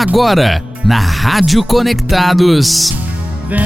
Agora, na Rádio Conectados. Vem,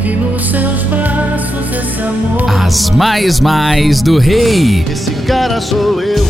que nos seus braços esse amor. As mais mais do rei. Esse cara sou eu.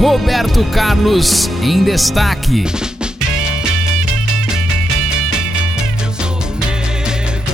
Roberto Carlos em destaque.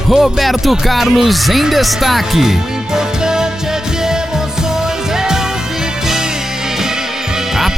Roberto Carlos em destaque.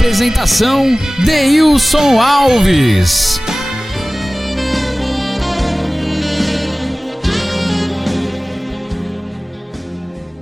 Apresentação Deilson Alves.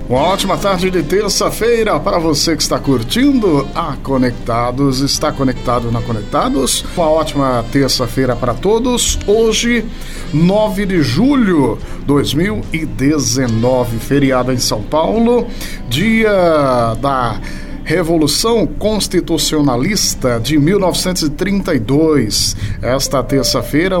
Uma ótima tarde de terça-feira para você que está curtindo a Conectados, está conectado na Conectados. Uma ótima terça-feira para todos. Hoje, 9 de julho de 2019, feriado em São Paulo, dia da Revolução Constitucionalista de 1932. Esta terça-feira,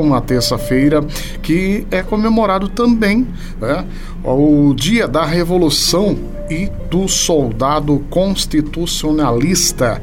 uma terça-feira que é comemorado também né, o Dia da Revolução e do Soldado Constitucionalista.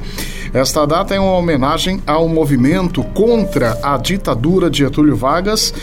Esta data é uma homenagem ao movimento contra a ditadura de Getúlio Vargas,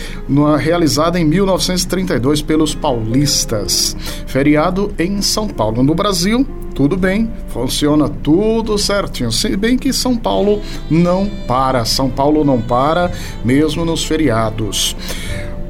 realizada em 1932 pelos paulistas. Feriado em São Paulo. No Brasil, tudo bem, funciona tudo certinho. Se bem que São Paulo não para, São Paulo não para, mesmo nos feriados.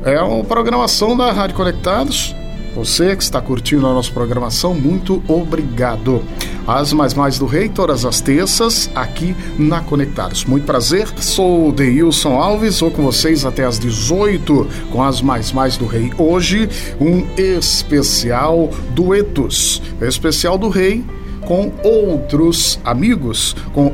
É uma programação da Rádio Conectados. Você que está curtindo a nossa programação, muito obrigado. As Mais Mais do Rei, todas as terças, aqui na Conectados. Muito prazer, sou o Deilson Alves, vou com vocês até às 18 com as Mais Mais do Rei. Hoje, um especial duetos. Especial do Rei com outros amigos, com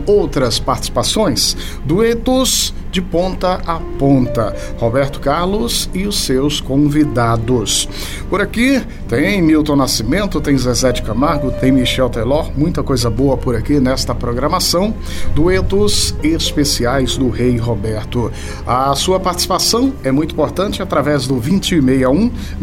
outras participações. Duetos de ponta a ponta. Roberto Carlos e os seus convidados. Por aqui tem Milton Nascimento, tem Zezé de Camargo, tem Michel Teló, muita coisa boa por aqui nesta programação. Duetos especiais do Rei Roberto. A sua participação é muito importante através do 2061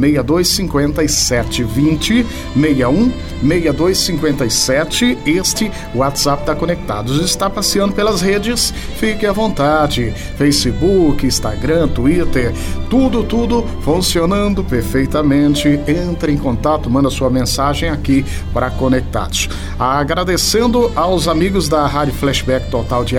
6257 20 61 6257. Este WhatsApp da Conectados está passeando pelas redes. Fique à vontade. Facebook, Instagram, Twitter, tudo, tudo funcionando perfeitamente. Entre em contato, manda sua mensagem aqui para Conectados. Agradecendo aos amigos da Rádio Flashback Total de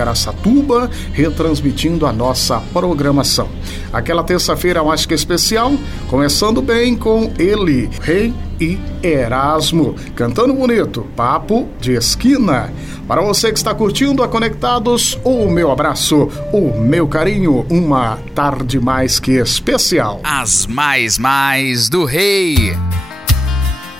Araçatuba, retransmitindo a nossa programação. Aquela terça-feira mais que especial, começando bem com ele, Rei e Erasmo, cantando bonito, papo de esquina. Para você que está curtindo a Conectados, o meu abraço, o meu carinho, uma tarde mais que especial. As mais mais do rei.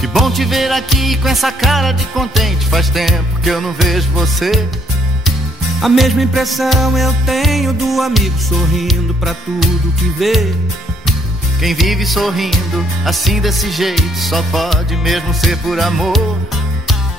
Que bom te ver aqui com essa cara de contente. Faz tempo que eu não vejo você. A mesma impressão eu tenho do amigo sorrindo pra tudo que vê. Quem vive sorrindo assim desse jeito só pode mesmo ser por amor.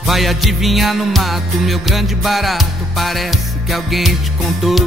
Vai adivinhar no mato, meu grande barato. Parece que alguém te contou.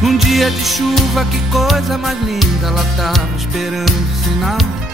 Num dia de chuva, que coisa mais linda. Ela tava esperando o sinal.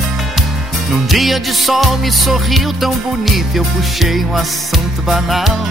Num dia de sol me sorriu tão bonito, eu puxei um assunto banal.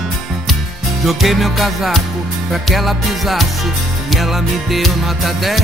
Joguei meu casaco pra que ela pisasse e ela me deu nota 10.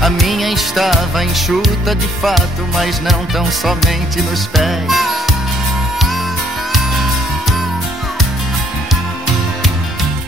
A minha estava enxuta de fato, mas não tão somente nos pés.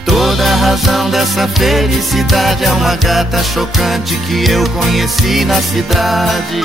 Toda a razão dessa felicidade é uma gata chocante que eu conheci na cidade.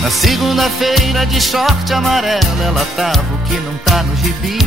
Na segunda-feira de short amarelo, ela tava o que não tá no gibi.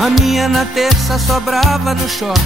A minha na terça sobrava no short,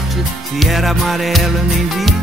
se era amarelo eu nem vi.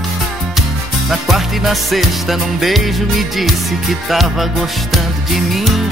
Na quarta e na sexta, num beijo, me disse que tava gostando de mim.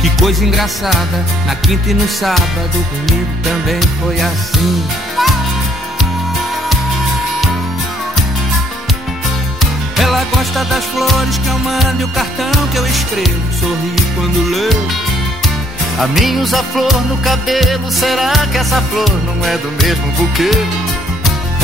Que coisa engraçada, na quinta e no sábado comigo também foi assim. Ela gosta das flores que eu mando e o cartão que eu escrevo. Sorri quando lê. A mim usa flor no cabelo, será que essa flor não é do mesmo buquê?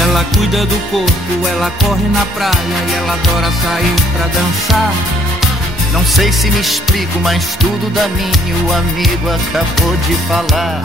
Ela cuida do corpo, ela corre na praia e ela adora sair pra dançar. Não sei se me explico, mas tudo da mim o amigo acabou de falar.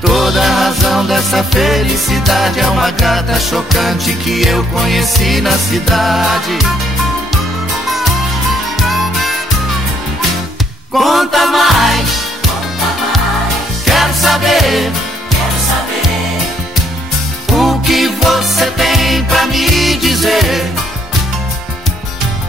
Toda a razão dessa felicidade é uma gata chocante que eu conheci na cidade. Conta mais, conta mais. Quero saber, quero saber o que você tem pra me dizer.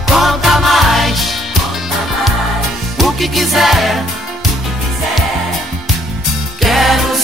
Conta mais, conta mais. O que quiser.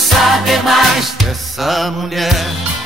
Saber mais dessa mulher.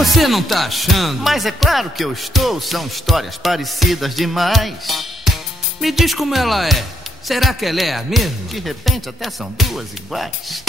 Você não tá achando? Mas é claro que eu estou, são histórias parecidas demais. Me diz como ela é. Será que ela é a mesma? De repente até são duas iguais.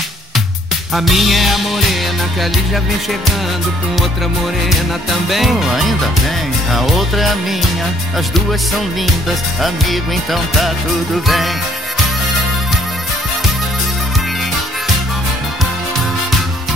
A minha é a morena, que ali já vem chegando com outra morena também. Oh, ainda bem, a outra é a minha, as duas são lindas, amigo, então tá tudo bem.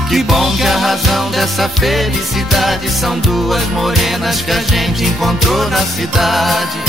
Que bom que a razão dessa felicidade são duas morenas que a gente encontrou na cidade.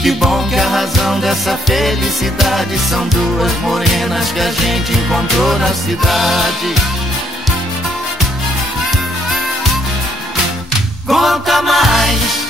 Que bom que a razão dessa felicidade são duas morenas que a gente encontrou na cidade. Conta mais,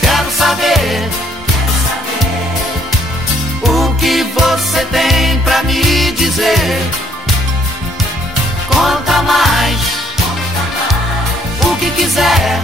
quero saber dizer. Conta mais, o que quiser.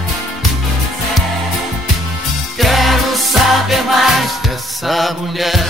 Quero saber mais dessa mulher.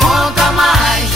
Conta mais,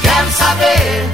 quero saber.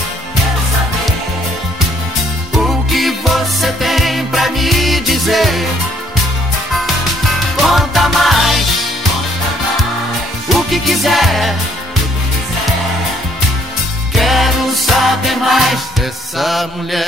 O que você tem pra me dizer. Conta mais o que quiser. Saber mais dessa mulher.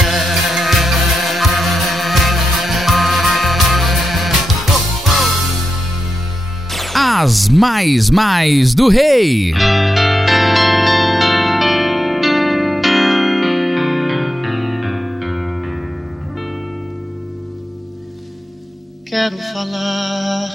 As mais mais do rei. Quero falar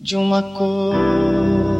de uma coisa.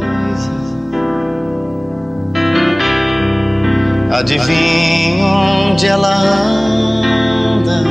Adivinha onde ela anda?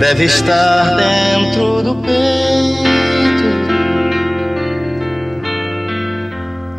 Deve estar dentro do peito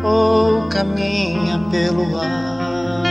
ou caminha pelo ar.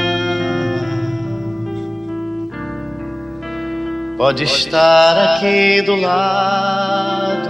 Pode estar aqui do lado,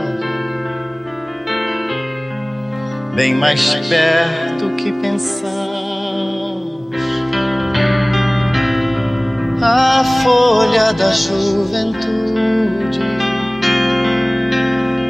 bem mais perto que pensamos. A folha da juventude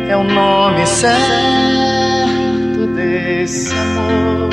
é o nome certo desse amor.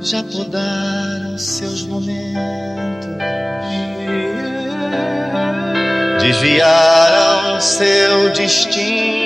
Já podaram seus momentos, desviaram seu destino,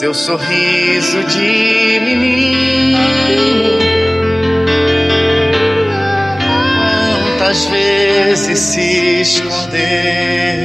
seu sorriso de menino. Quantas vezes se esconder,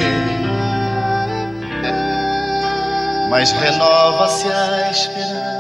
mas renova-se a esperança.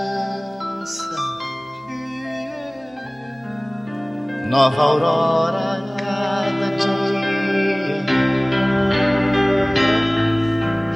nova aurora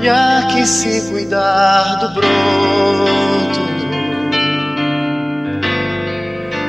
E há que se cuidar do broto,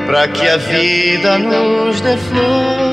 para que a vida nos dê flor.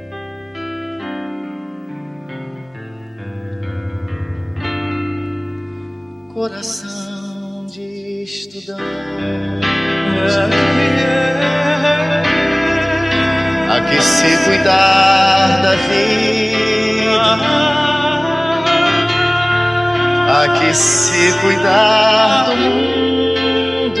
cuidar do mundo,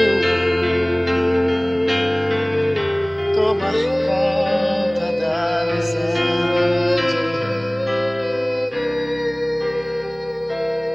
tomar conta da amizade,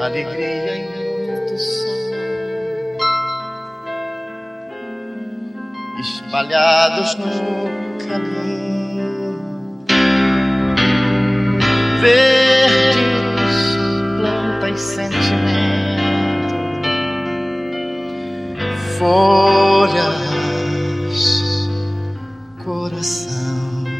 alegria e muito sol, espalhados no caminho. Verdes plantas sentimentos.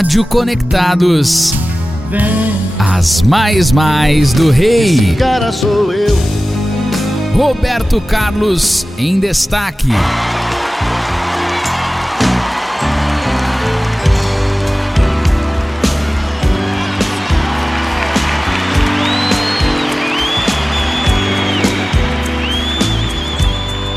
Rádio Conectados. As mais mais do rei. Esse cara sou eu. Roberto Carlos em destaque.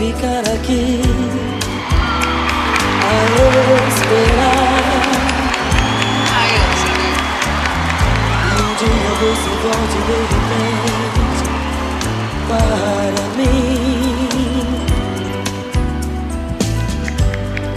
Ficar aqui a esperar. Um dia você volte de repente para mim.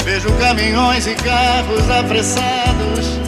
Vejo caminhões e carros apressados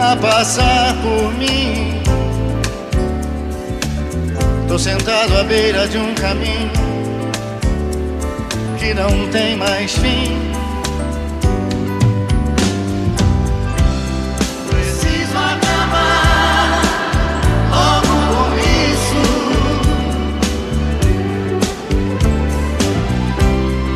a passar por mim. Tô sentado à beira de um caminho não tem mais fim.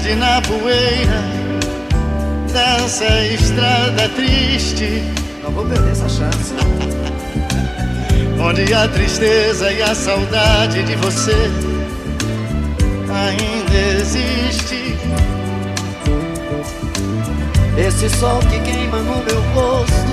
Perde na poeira dessa estrada triste. Não vou perder essa chance. Onde a tristeza e a saudade de você ainda existe. Esse sol que queima no meu rosto,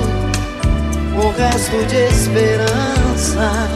o resto de esperança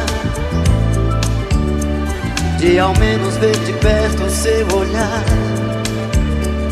de ao menos ver de perto o seu olhar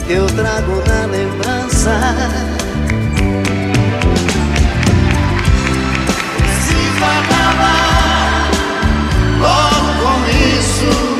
que eu trago na lembrança. Preciso acabar logo com isso.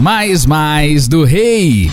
Mais mais do rei.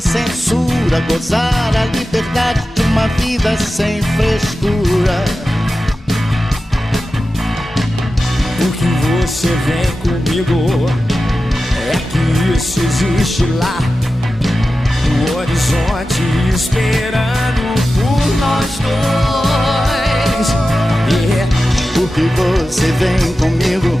Que você vem comigo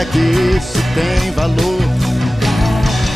é que isso tem valor.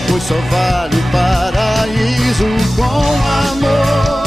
Pois só vale o paraíso com amor.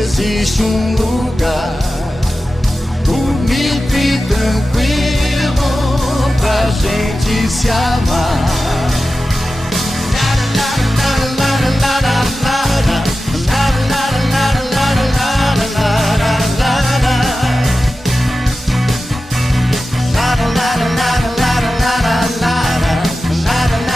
Existe um lugar bonito e tranquilo pra gente se amar.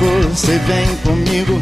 Você vem comigo.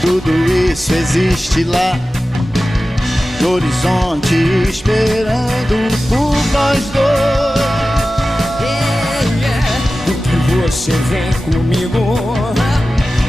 Tudo isso existe lá no horizonte, esperando por nós dois. Yeah, yeah. Que você vem comigo?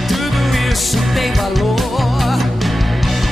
Tudo isso tem valor.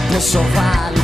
Pois só vale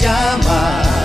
se amar.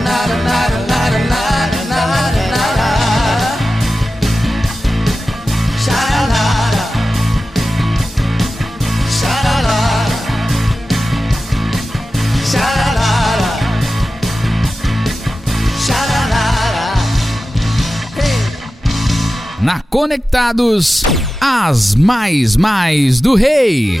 Conectados, as mais mais do rei.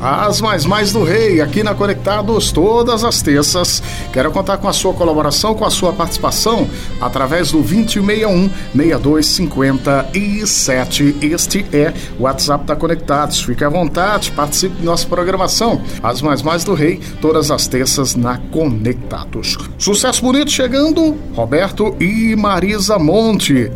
As mais mais do rei, aqui na Conectados, todas as terças. Quero contar com a sua colaboração, com a sua participação, através do 2161-6257. Este é o WhatsApp da Conectados. Fique à vontade, participe da nossa programação. As mais mais do rei, todas as terças na Conectados. Sucesso bonito chegando, Roberto e Marisa Monte.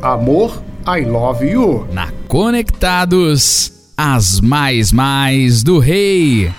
Amor, I love you. Na Conectados as mais mais do rei.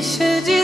Deixa eu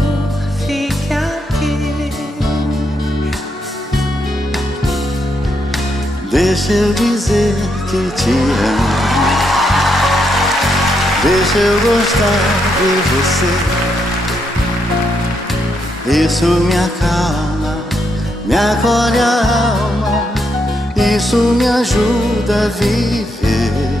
ajuda a viver.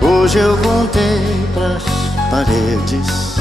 Hoje eu contei pras paredes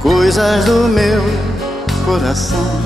coisas do meu coração.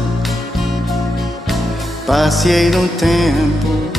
Passei no tempo,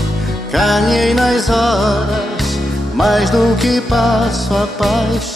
caminhei nas horas, mais do que passo a paixão.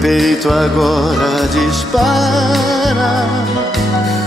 Peito agora dispara,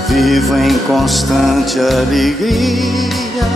vivo em constante alegria.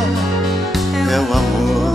É o amor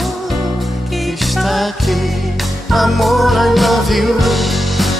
que está aqui. Amor, I love you.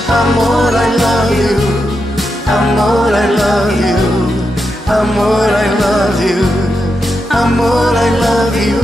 Amor, I love you. Amor, I love you. Amor, I love you. Amor, I love you.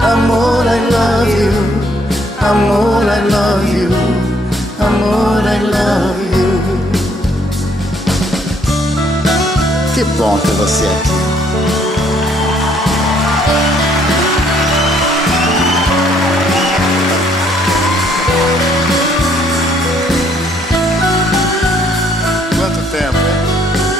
Amor, I love you. Amor, I love you. Bom ter você aqui.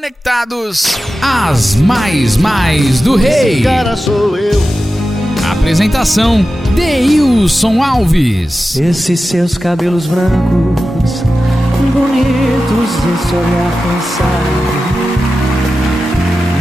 Conectados, as mais mais do rei. Cara, sou eu. Apresentação Deilson Alves. Esses seus cabelos brancos, bonitos, esse olhar cansado,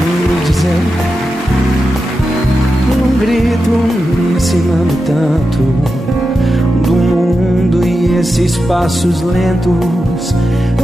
me dizendo, num grito, me ensinando tanto mundo e esses passos lentos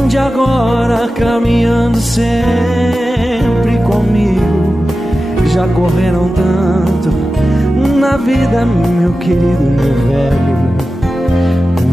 de agora caminhando sempre comigo. Já correram tanto na vida, meu querido, meu velho,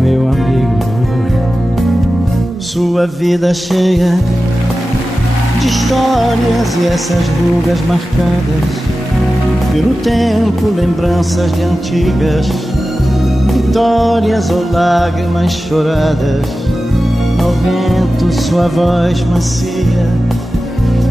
meu amigo. Sua vida cheia de histórias e essas rugas marcadas pelo tempo, lembranças de antigas vitórias ou lágrimas choradas. Ao vento, sua voz macia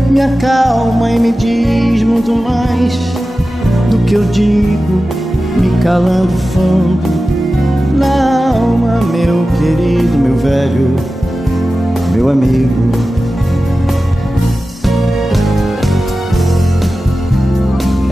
me acalma e me diz muito mais do que eu digo, me calando fundo na alma, meu querido, meu velho, meu amigo.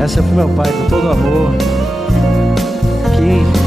Essa é pro meu pai, com todo amor, que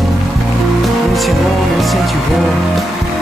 ensinou, me incentivou.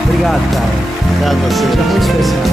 Obrigado, cara. Obrigado a você. Muito especial.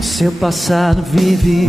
Seu passado vive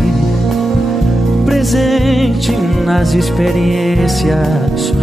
presente nas experiências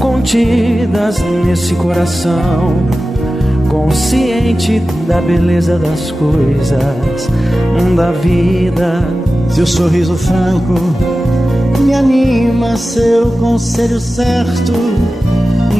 contidas nesse coração, consciente da beleza das coisas, da vida. Seu sorriso franco me anima, seu conselho certo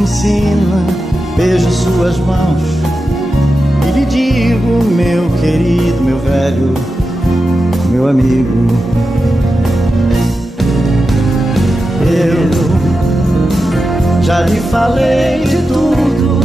ensina. Beijo suas mãos e lhe digo, meu querido, meu velho, meu amigo. Eu já lhe falei de tudo,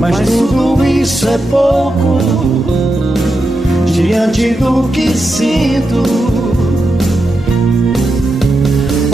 mas tudo isso é pouco diante do que sinto.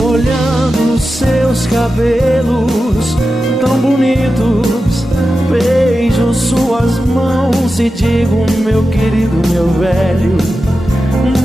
Olhando seus cabelos tão bonitos, beijo suas mãos e digo, meu querido, meu velho,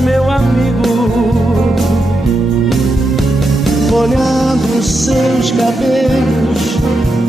meu amigo. Olhando seus cabelos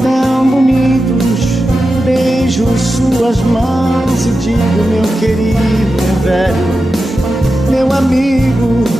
tão bonitos, beijo suas mãos e digo, meu querido, meu velho, meu amigo.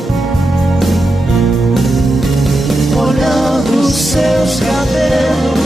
Olhando seus cabelos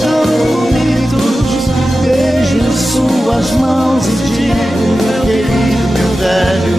tão bonitos, beijo suas mãos e digo, meu querido, meu velho,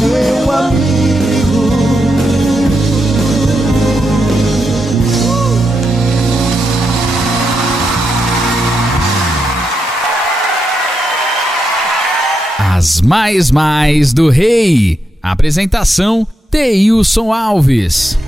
meu amigo. As Mais Mais do Rei. Apresentação: Teilson Alves.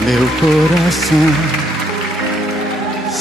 Meu coração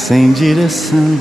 sem direção,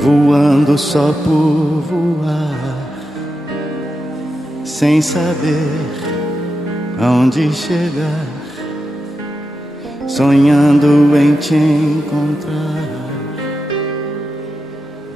voando só por voar, sem saber aonde chegar, sonhando em te encontrar.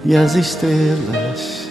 E as estrelas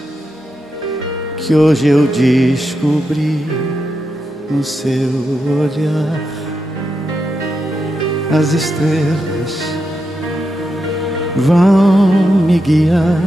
que hoje eu descobri no seu olhar as estrelas vão me guiar.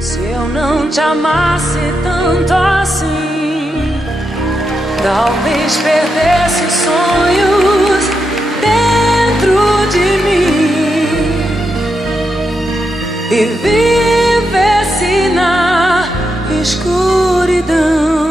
Se eu não te amasse tanto assim, talvez perdesse os sonhos dentro de mim e vivesse na escuridão.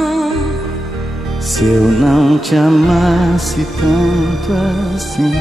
Se eu não te amasse tanto assim,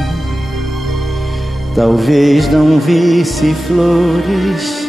talvez não visse flores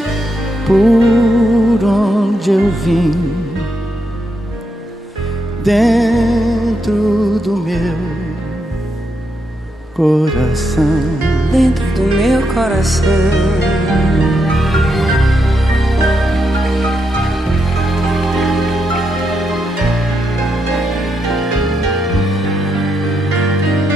por onde eu vim, dentro do meu coração. Dentro do meu coração.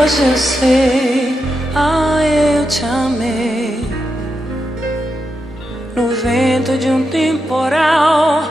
Hoje eu sei, ah, eu te amei. No vento de um temporal,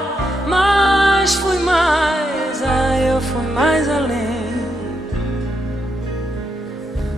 mas fui mais, ah, eu fui mais além.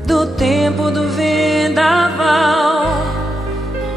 Do tempo do vendaval,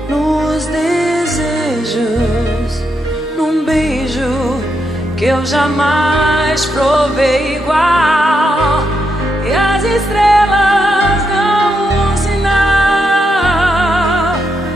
nos desejos, num beijo que eu jamais provei igual. As estrelas dão um.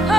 Oh, oh,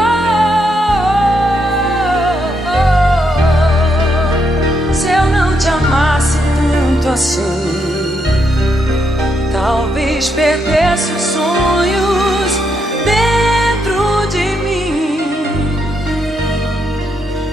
oh. Se eu não te amasse tanto assim, talvez perdesse os sonhos dentro de mim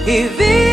e vivesse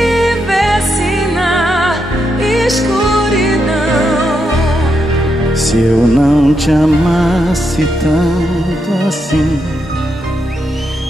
eu não te amasse tanto assim,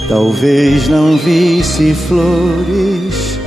talvez não visse flores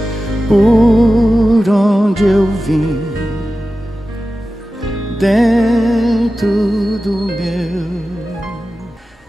por onde eu vim, dentro do meu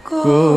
coração.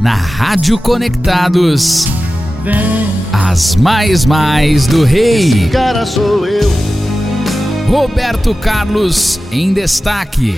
Na Rádio Conectados. As Mais Mais do Rei. Cara sou eu. Roberto Carlos em destaque.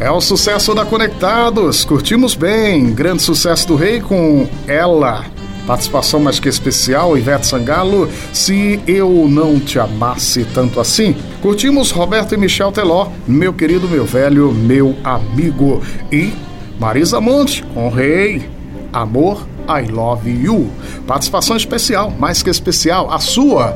É o sucesso da Conectados. Curtimos bem. Grande sucesso do Rei com Ela. Participação mais que especial, Ivete Sangalo, Se Eu Não Te Amasse Tanto Assim. Curtimos Roberto e Michel Teló, Meu Querido, Meu Velho, Meu Amigo. E Marisa Monte com Rei, Amor I Love You. Participação especial, mais que especial, a sua.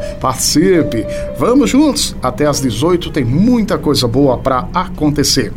Participe. Vamos juntos. Até às 18 tem muita coisa boa para acontecer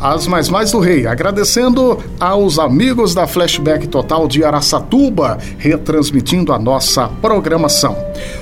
as mais mais do rei, agradecendo aos amigos da Flashback Total de Araçatuba, retransmitindo a nossa programação.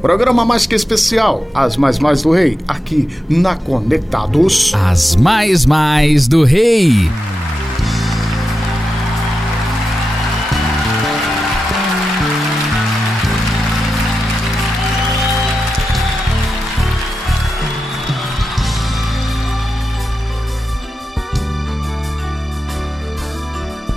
Programa mais que especial, as mais mais do rei, aqui na Conectados. As mais mais do rei.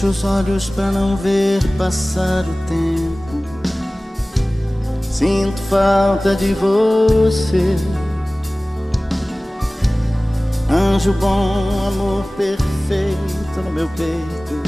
Fecho os olhos para não ver passar o tempo. Sinto falta de você. Anjo bom, amor perfeito no meu peito.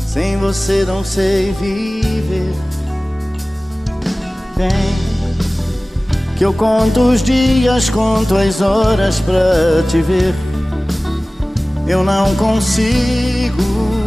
Sem você não sei viver. Vem, que eu conto os dias, conto as horas pra te ver. Eu não consigo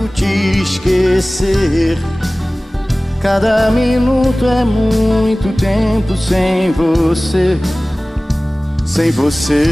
te esquecer. Cada minuto é muito tempo sem você, sem você.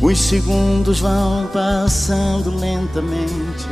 Os segundos vão passando lentamente.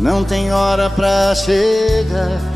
Não tem hora pra chegar.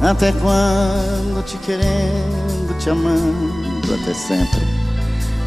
Até quando te querendo, te amando, até sempre.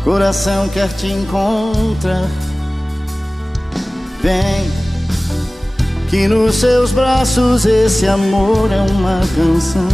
Coração quer te encontrar. Vem, que nos seus braços esse amor é uma canção.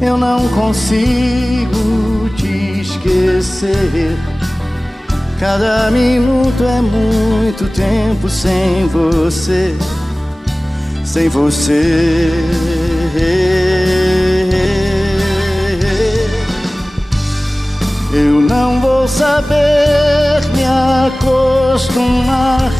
Eu não consigo te esquecer. Cada minuto é muito tempo sem você, sem você. Eu não vou saber me acostumar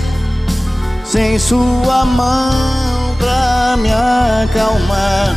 sem sua mão pra me acalmar,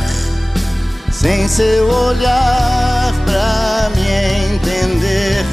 sem seu olhar pra me entender.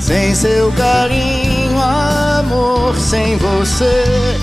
Sem seu carinho, amor, sem você,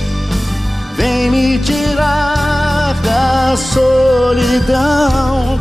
vem me tirar da solidão,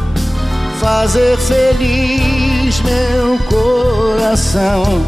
fazer feliz meu coração.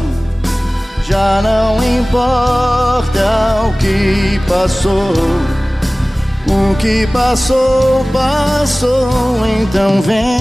Já não importa o que passou, o que passou, passou, então vem.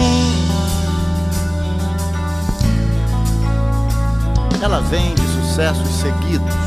Ela vem de sucessos seguidos.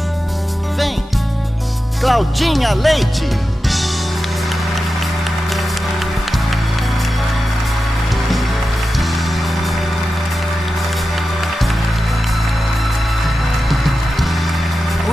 Claudinha Leite.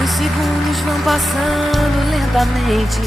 Os segundos vão passando lentamente.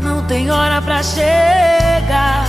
Não tem hora pra chegar.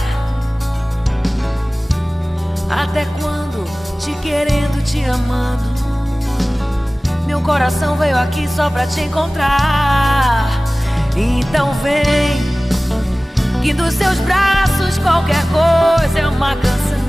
Até quando te querendo, te amando. Meu coração veio aqui só pra te encontrar. Então vem, que dos seus braços qualquer coisa é uma canção.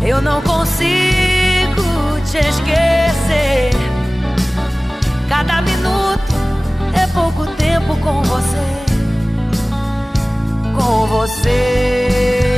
Eu não consigo te esquecer. Cada minuto é pouco tempo com você. Com você.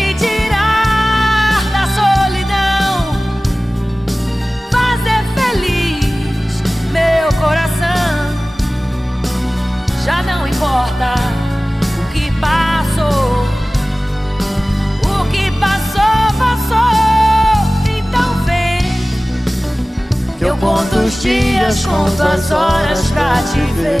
Dias, conto as horas pra te ver.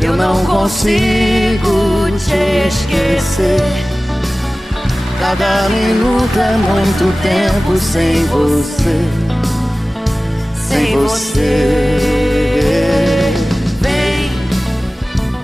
Eu não consigo te esquecer. Cada minuto é muito tempo sem você. Sem você. Vem,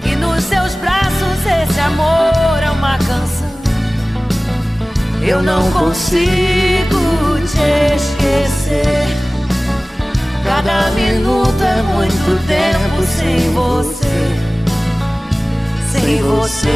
que nos seus braços esse amor é uma canção. Eu não consigo te esquecer. Cada minuto é muito tempo sem você. Sem você.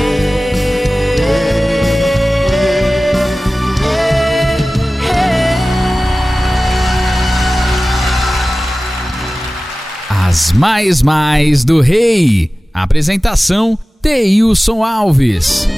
As mais mais do rei. Apresentação Teilson Alves.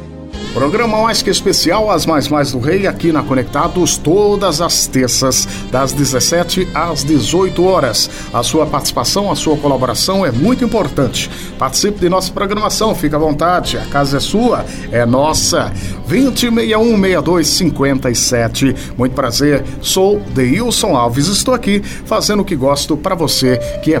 Programa mais que especial, as mais mais do rei, aqui na Conectados, todas as terças, das 17 às 18 horas. A sua participação, a sua colaboração é muito importante. Participe de nossa programação, fique à vontade, a casa é sua, é nossa. 20616257. Muito prazer, sou Deilson Alves, estou aqui fazendo o que gosto para você, que é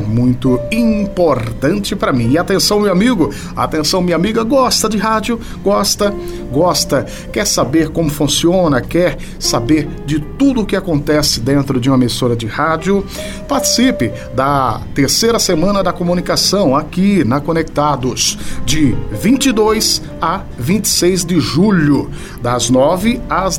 muito importante para mim. E atenção, meu amigo, atenção, minha amiga, gosta de rádio, gosta gosta, quer saber como funciona, quer saber de tudo o que acontece dentro de uma emissora de rádio, participe da terceira semana da comunicação aqui na Conectados, de 22 a 26 de julho, das 9 às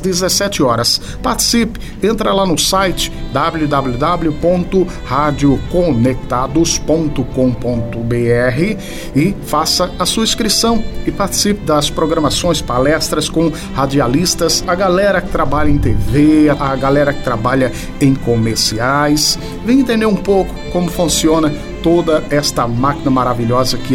17 horas. Participe, entra lá no site www.radioconectados.com.br e faça a sua inscrição e participe das programações palestras com radialistas, a galera que trabalha em TV, a galera que trabalha em comerciais. Vem entender um pouco como funciona toda esta máquina maravilhosa que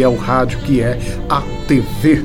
é o rádio, que é a TV.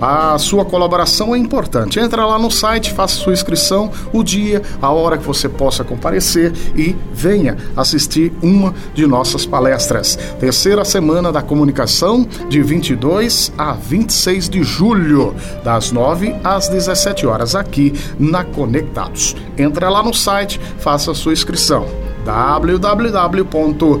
A sua colaboração é importante. Entra lá no site, faça sua inscrição, o dia, a hora que você possa comparecer e venha assistir uma de nossas palestras. Terceira semana da comunicação, de 22 a 26 de julho, das 9 às 17 horas, aqui na Conectados. Entra lá no site, faça sua inscrição. www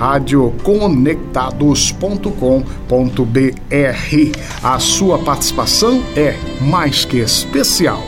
radioconectados.com.br. A sua participação é mais que especial.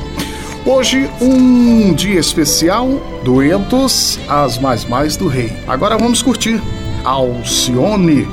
Hoje, um dia especial, duetos, as mais mais do rei. Agora vamos curtir Alcione,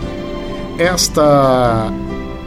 esta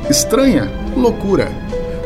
estranha loucura.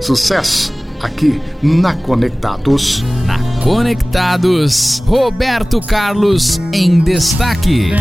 Sucesso aqui na Conectados. Na Conectados, Roberto Carlos em destaque.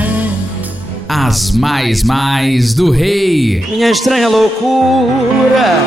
As mais mais do rei. Minha estranha loucura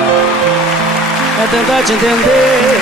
é tentar te entender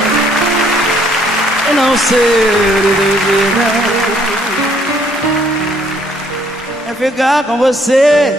e não ser devida. É ficar com você,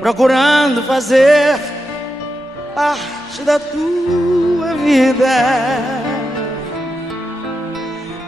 procurando fazer parte da tua vida.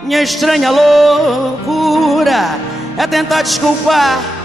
Minha estranha loucura é tentar desculpar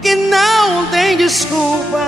que não tem desculpa.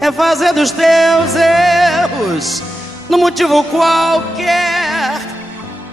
É fazer dos teus erros no motivo qualquer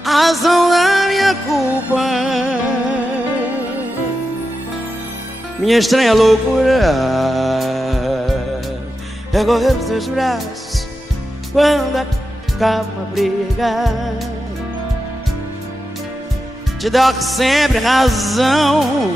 razão da minha culpa. Minha estranha loucura é correr nos teus braços quando acaba uma briga te dar sempre razão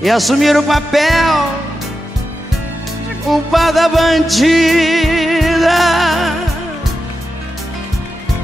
e assumir o papel de culpada bandida.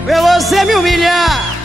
Ver você me humilhar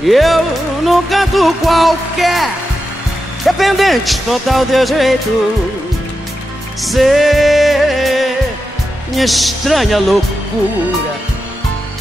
eu num canto qualquer, dependente total de jeito. Ser minha estranha loucura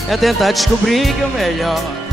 é tentar descobrir que o melhor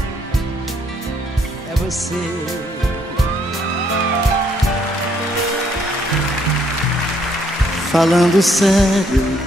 você. Falando sério,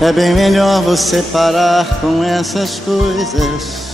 é bem melhor você parar com essas coisas.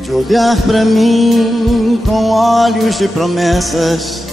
De olhar pra mim com olhos de promessas.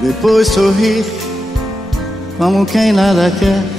Depois sorrir como quem nada quer.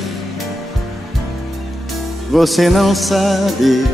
Você não sabe,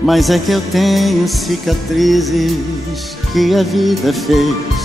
mas é que eu tenho cicatrizes que a vida fez.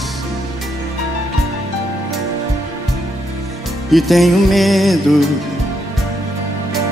E tenho medo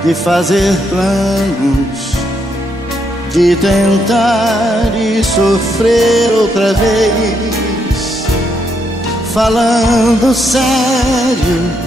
de fazer planos, de tentar e sofrer outra vez. Falando sério,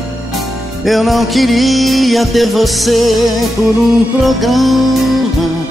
eu não queria ter você por um programa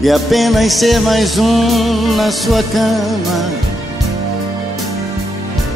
e apenas ser mais um na sua cama.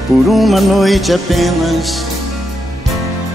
Por uma noite apenas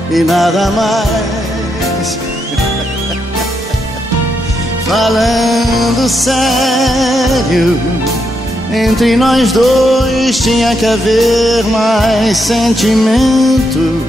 e nada mais. Falando sério, entre nós dois tinha que haver mais sentimento.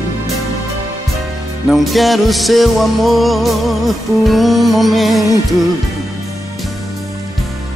Não quero seu amor por um momento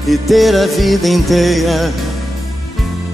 e ter a vida inteira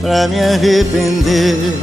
pra me arrepender.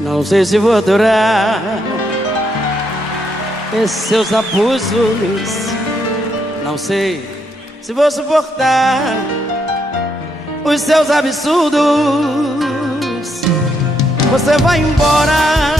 Não sei se vou durar esses seus abusos. Não sei se vou suportar os seus absurdos. Você vai embora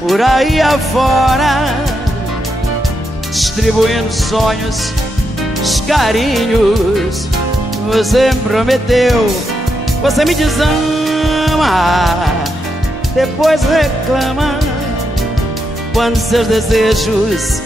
por aí afora, distribuindo sonhos, os carinhos. Você me prometeu, você me desama depois reclama quando seus desejos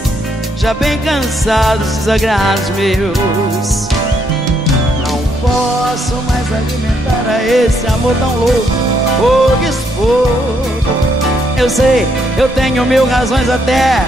já bem cansados desagradam meus. Não posso mais alimentar a esse amor tão louco, fogo expor. Eu sei, eu tenho mil razões até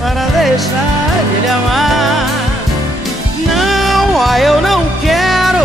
para deixar de lhe amar. Não, ah, eu não quero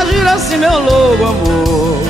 agir assim, meu louco amor.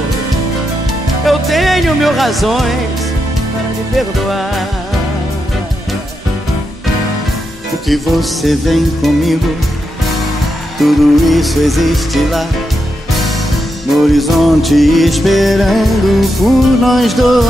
Eu tenho mil razões para lhe perdoar. Que você vem comigo, tudo isso existe lá no horizonte, esperando por nós dois.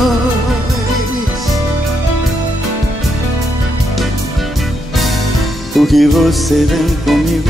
O que você vem comigo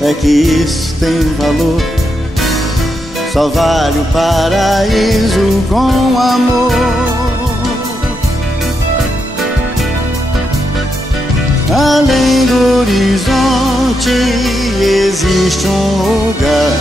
é que isso tem valor. Só vale o paraíso com amor. Além do horizonte existe um lugar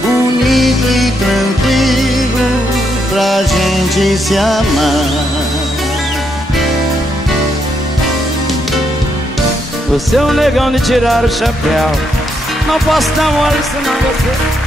bonito e tranquilo pra gente se amar. Você é um negão de tirar o chapéu. Não posso dar mole senão você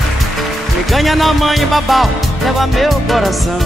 me ganha na mãe e babau, leva meu coração.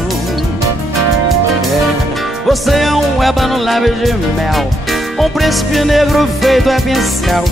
É, você é um ébano lábio de mel, um príncipe negro feito é pincel.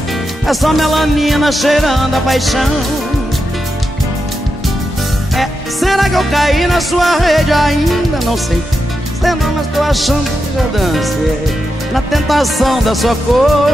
É só melanina cheirando a paixão. É, será que eu caí na sua rede ainda? Não sei. Sei não, mas tô achando que já dancei na tentação da sua cor.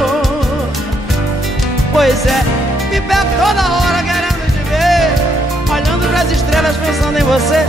Pois é, me pego toda hora querendo te ver, olhando pras estrelas pensando em você.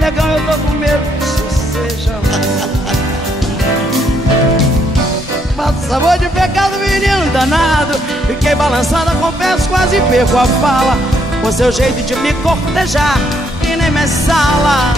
Legal, eu tô com medo que isso seja amor. Sabor de pecado, menino danado. Fiquei balançada, confesso, quase perco a fala. Com seu jeito de me cortejar, e nem me sala.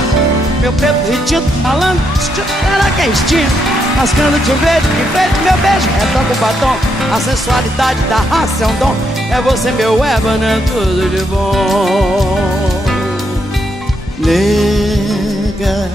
Meu preto retinto, falando, será que é instinto? Mascando te vejo, que feito meu beijo Retoca o batom, a sensualidade da raça é um dom É você meu ébano, é tudo de bom Nega,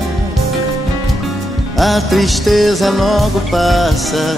a tristeza logo passa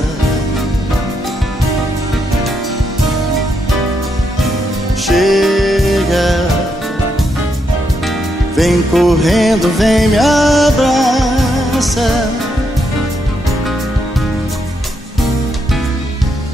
Chega, vem correndo, vem me abraça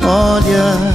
Olha,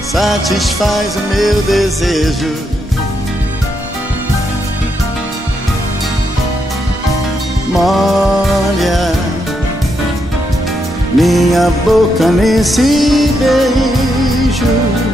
satisfaz o meu desejo. Molha minha boca nesse beijo.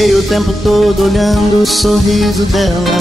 Fiquei o tempo todo olhando o sorriso dela.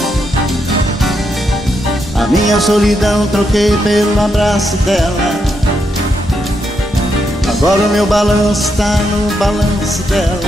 A minha solidão troquei pelo abraço dela. Agora o meu balanço tá no balanço dela.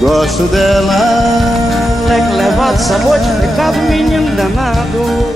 Gosto dela. Moleque levado, sabor de pecado, menino danado.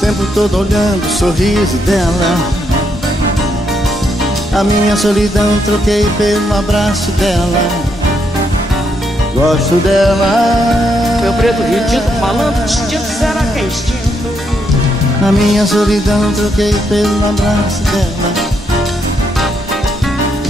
tempo todo olhando o sorriso dela. A minha solidão troquei pelo abraço dela. Gosto dela. Meu preto ridito, malandro, distinto, será que é instinto? A minha solidão troquei pelo abraço dela.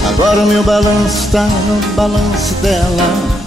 Agora o meu balanço tá no balanço dela.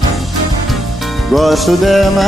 Gosto dela.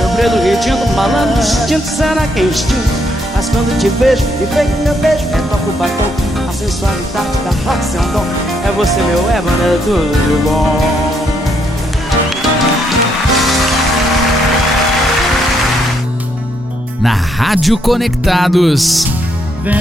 Meu preto ridito, malandro, distinto, será que é instinto? Mas quando te vejo, e feito meu beijo, é toco o batom. A sensualidade da sem dom. É você, meu ébano, é tudo de bom. Na Rádio Conectados, Vem,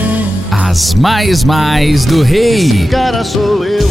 as mais mais do rei. cara sou eu.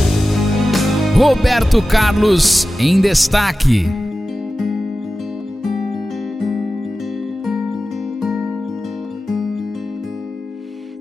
Roberto Carlos em destaque.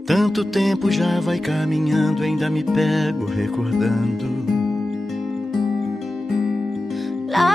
Tanto tempo já vai caminhando, ainda me pego recordando.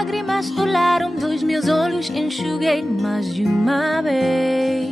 Lágrimas rolaram dos meus olhos, enxuguei mais de uma vez.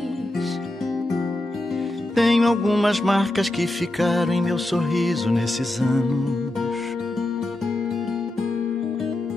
Tenho algumas marcas que ficaram em meu sorriso nesses anos.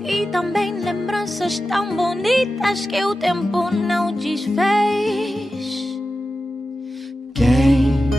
E também lembranças tão bonitas que o tempo não desfez. Quem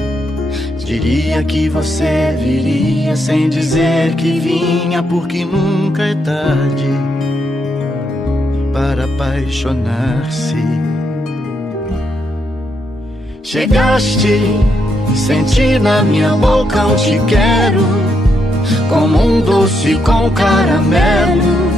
diria que você viria sem dizer que vinha, porque nunca é tarde para apaixonar-se. Chegaste, senti na minha boca um te quero, como um doce com caramelo.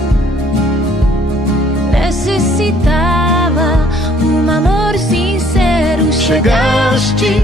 Necessitava um amor sincero. Chegaste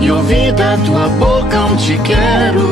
e ouvi da tua boca um te quero,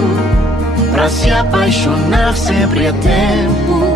pra se apaixonar sempre é tempo.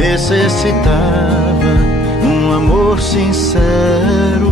Necessitava um amor sincero.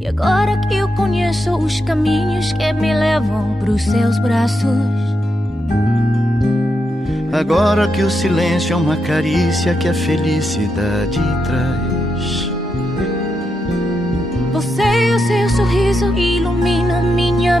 E agora que eu conheço os caminhos que me levam pros seus braços. Agora que o silêncio é uma carícia que a felicidade traz. Você e o seu sorriso iluminam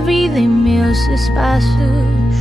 vida e meus espaços.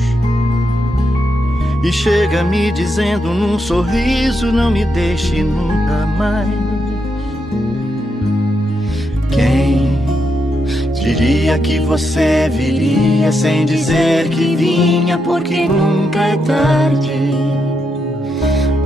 E chega me dizendo num sorriso: Não me deixe nunca mais. Quem diria que você viria sem dizer que vinha, porque nunca é tarde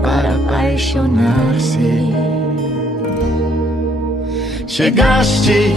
para apaixonar-se. Chegaste,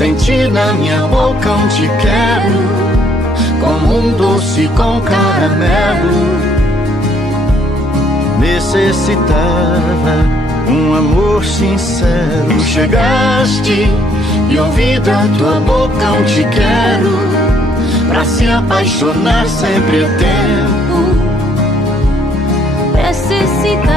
senti na minha boca um te quero como um doce com caramelo. Necessitava um amor sincero. Chegaste e ouvi da tua boca um te quero. Pra se apaixonar sempre é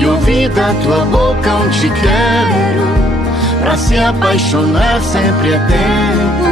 e ouvi da tua boca um te quero. Pra se apaixonar sempre é tempo.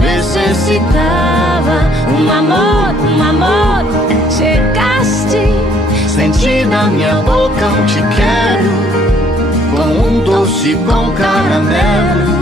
Necessitava Um amor, um amor, chegaste. Senti na minha boca um te quero, com um doce com caramelo.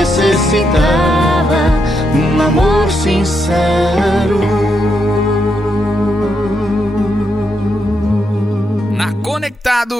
necessitava um amor sincero.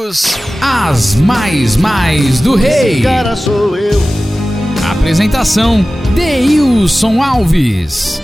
Conectados, as mais mais do rei. Esse cara sou eu. Apresentação: Deilson Alves.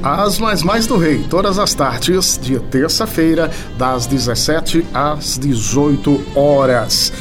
As Mais Mais do Rei, todas as tardes, de terça-feira, das 17 às 18 horas.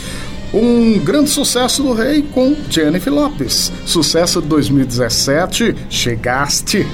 Um grande sucesso do Rei com Jennifer Lopes. Sucesso de 2017, Chegaste.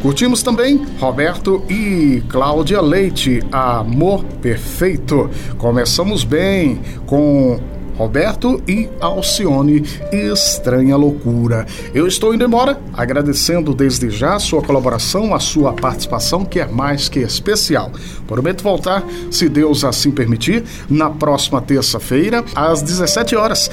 Curtimos também Roberto e Cláudia Leite, Amor Perfeito. Começamos bem com Roberto e Alcione, Estranha Loucura. Eu estou indo embora, agradecendo desde já a sua colaboração, a sua participação, que é mais que especial. Prometo voltar, se Deus assim permitir, na próxima terça-feira, às 17 horas.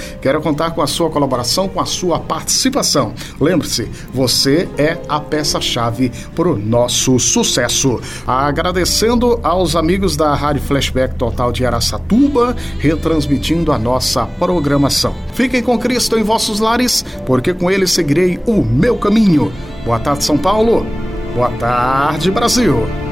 Quero contar com a sua colaboração, com a sua participação. Lembre-se, você é a peça-chave para o nosso sucesso. Agradecendo aos amigos da Rádio Flashback Total de Araçatuba, retransmitindo a nossa programação. Fiquem com Cristo em vossos lares, porque com ele seguirei o meu caminho. Boa tarde, São Paulo. Boa tarde, Brasil.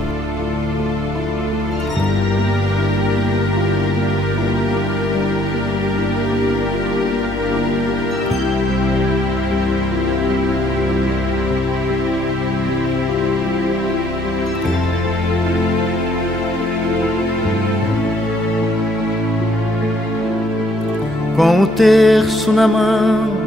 Terço na mão,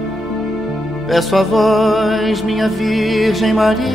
peço a voz, minha Virgem Maria.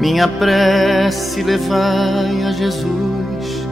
Minha prece levai a Jesus,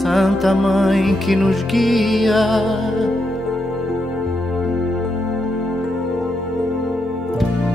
Santa Mãe que nos guia.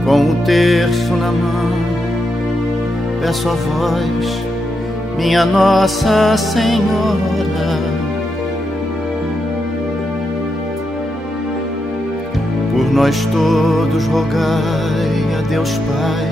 Com o terço na mão, peço a voz, minha Nossa Senhora. Por nós todos rogai a Deus Pai,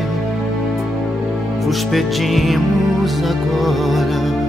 vos pedimos agora.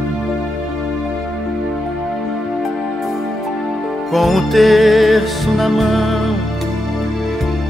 Com o terço na mão,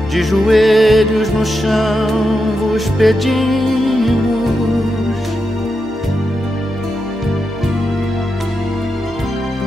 de joelhos no chão, vos pedimos.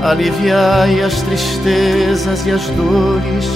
Aliviai as tristezas e as dores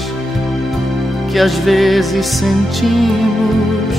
que às vezes sentimos.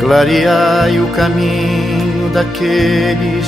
Clareai o caminho daqueles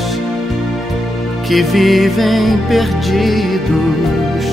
que vivem perdidos.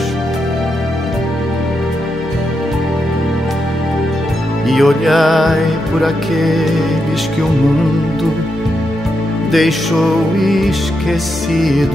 E olhai por aqueles que o mundo deixou esquecidos.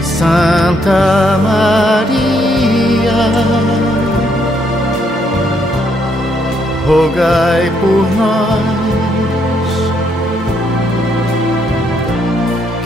Santa Maria, rogai por nós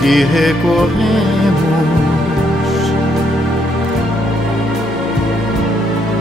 que recorremos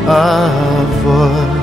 a vós.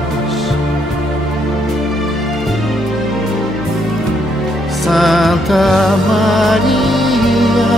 Santa Maria,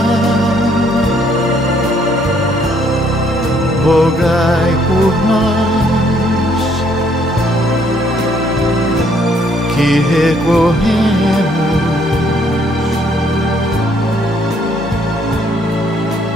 rogai por nós que recorremos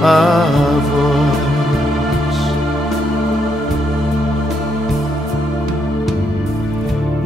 a vós.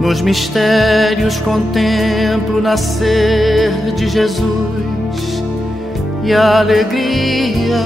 Nos mistérios contemplo nascer de Jesus e a alegria.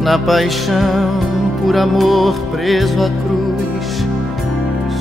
Na paixão, por amor preso à cruz,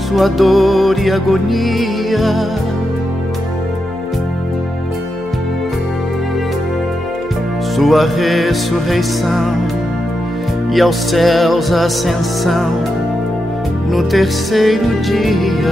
sua dor e agonia. Sua ressurreição e aos céus ascensão no terceiro dia.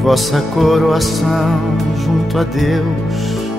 Vossa coroação junto a Deus,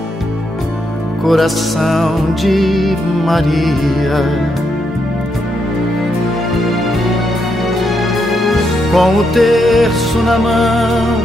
coração de Maria. Com o terço na mão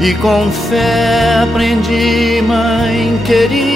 e com fé aprendi, mãe querida,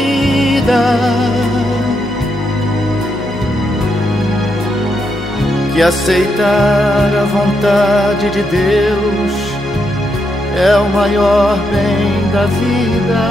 que aceitar a vontade de Deus é o maior bem da vida.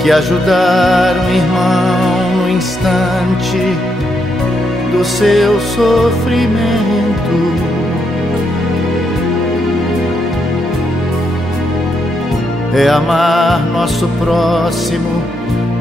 Que ajudar um irmão no instante do seu sofrimento. É amar nosso próximo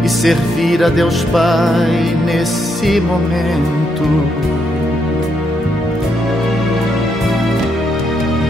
e servir a Deus Pai nesse momento.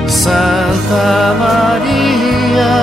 Santa Maria,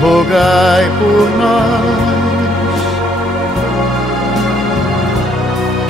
rogai por nós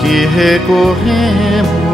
que recorremos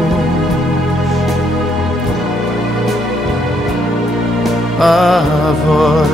a vós,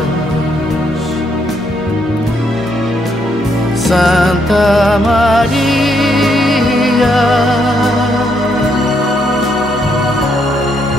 Santa Maria.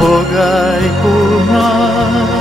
rogai por nós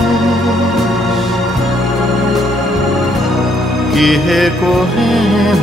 que recorremos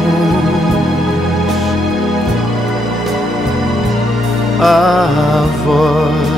a vós.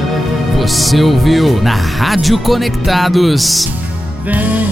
Você ouviu na Rádio Conectados Vem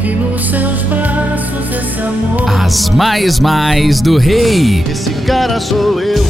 que nos seus braços esse amor. as mais mais do rei. Esse cara sou eu.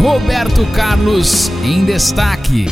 Roberto Carlos em destaque.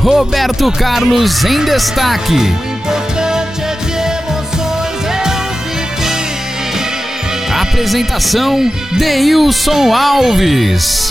Roberto Carlos em destaque. O importante é que emoções eu vivi. Apresentação Deilson Alves.